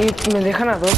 Y me dejan a 12.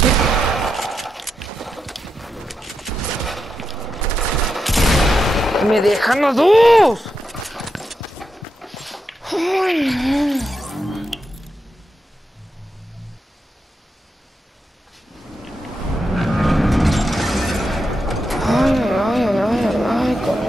Me dejan a dos. Ay, no.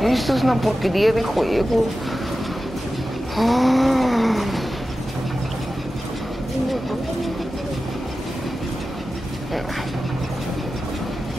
Esto es una porquería de juego. Ah.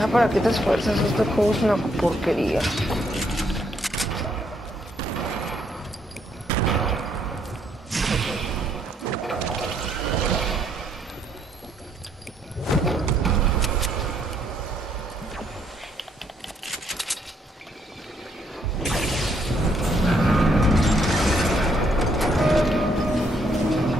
Ah, ¿para qué te esfuerzas? Juego es una porquería.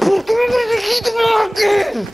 ¿Por qué me dijiste Marques?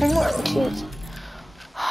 No manches.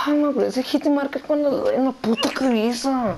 Ay, me parece hit marker cuando le doy en la puta cabeza.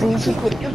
No sé por qué.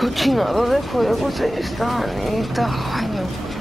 Cochinada de juegos esta, neta. Ay, no.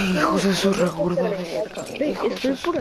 Hijos de su regordo Estoy por.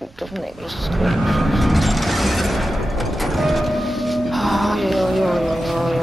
Estos negros. Ay, ay, ay, ay, ay.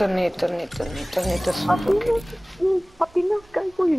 Tornito, tornito, tornito, tornito sono pochi. Papi, no, caigo io.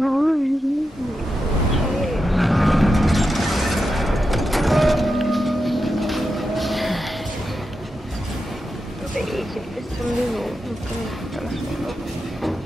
Vabbè, c'è questo lì, non conosco nessuno.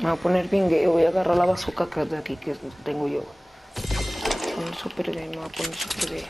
Me voy a poner bien voy a agarrar la bazooka que de aquí que tengo yo. Me voy a poner super gay, me voy a poner super gay.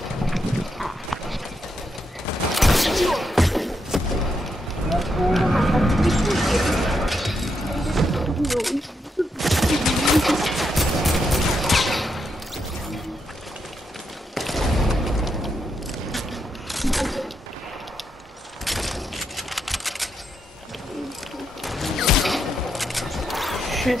Shit.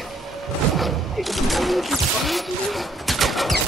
Thank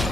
you.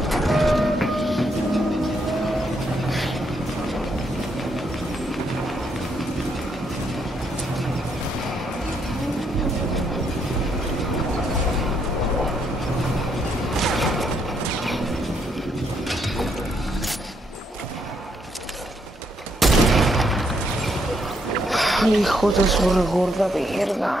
Hijo de su regorda verga.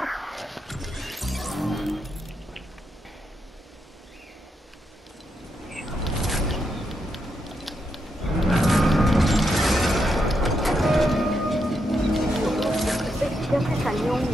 Uno.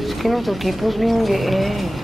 Es que nuestro equipo es bien gay.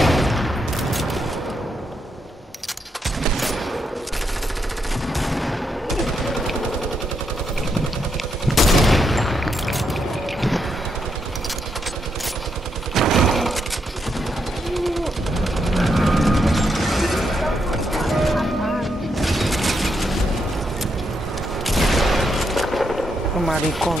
Maricón.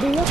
No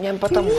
Ya empatamos.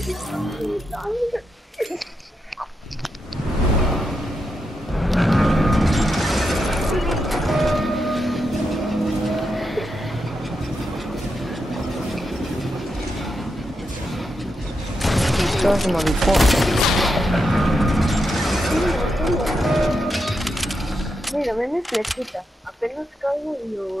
Mira, ven mi flechita. Apenas caigo y lo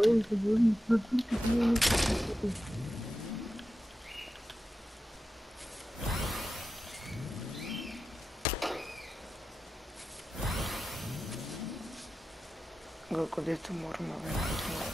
este morro no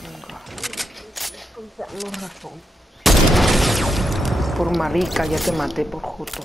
venga. Con razón. Por marica, ya te maté por justo.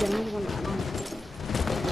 Ya, ya nos ganaron.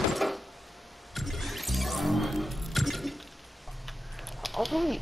Ay,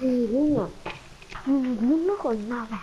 Ninguno. Ninguno con nada.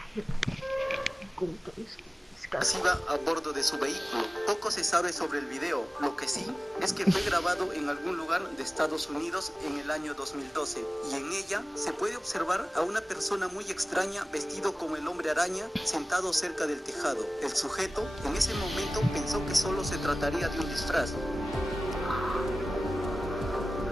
Con es- es casi- masiva a bordo de su vehículo. Poco se sabe sobre el video. Lo que sí es que fue grabado en algún lugar de Estados Unidos en el año 2012 y en ella se puede observar a una persona muy extraña vestido como el hombre araña sentado cerca del tejado. El sujeto en ese momento pensó que solo se trataría de un disfraz.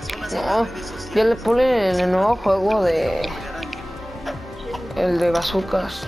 Sociales ya le ponen en el nuevo juego de. El de bazucas.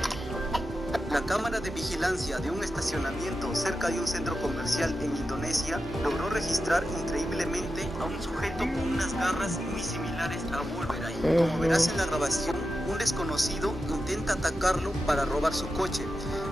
La cámara de vigilancia de un estacionamiento cerca de un centro comercial en Indonesia logró registrar increíblemente a un sujeto con unas garras muy similares a Wolverine. Como verás en la grabación, un desconocido intenta atacarlo para robar su coche.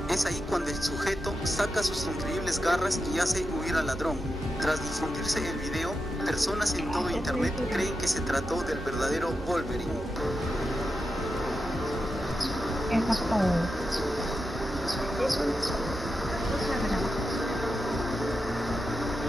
Es ahí cuando el sujeto saca sus increíbles garras y hace huir al ladrón. Tras difundirse el video, personas en todo internet creen que se trató del verdadero Wolverine.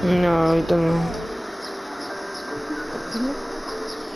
No, ahorita no.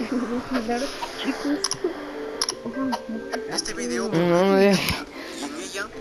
Claro, chicos. Este video No, ella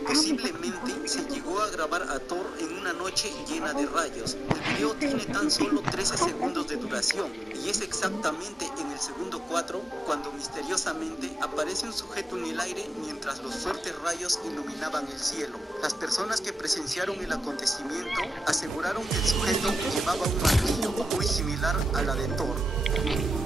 posiblemente se llegó a grabar a Thor en una noche llena de rayos. El video tiene tan solo 13 segundos de duración y es exactamente en el segundo 4 cuando misteriosamente aparece un sujeto en el aire mientras los fuertes rayos iluminaban el cielo. Las personas que presenciaron el acontecimiento aseguraron que el sujeto llevaba un martillo muy similar a la de Thor.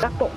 Gato.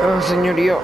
Ah, señorío.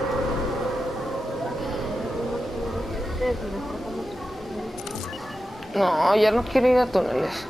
No, ya no quiero ir a túneles.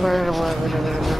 Bueno, bueno, bueno, bueno,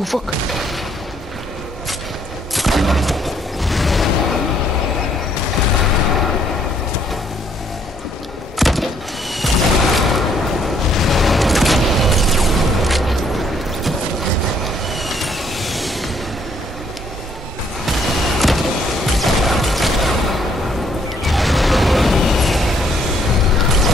Oh fuck.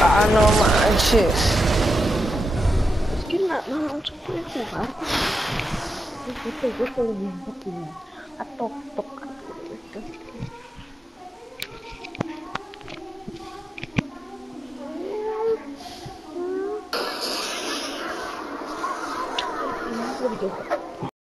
Ah, no manches. Es que no, no, no se puede jugar. Es que te gusta de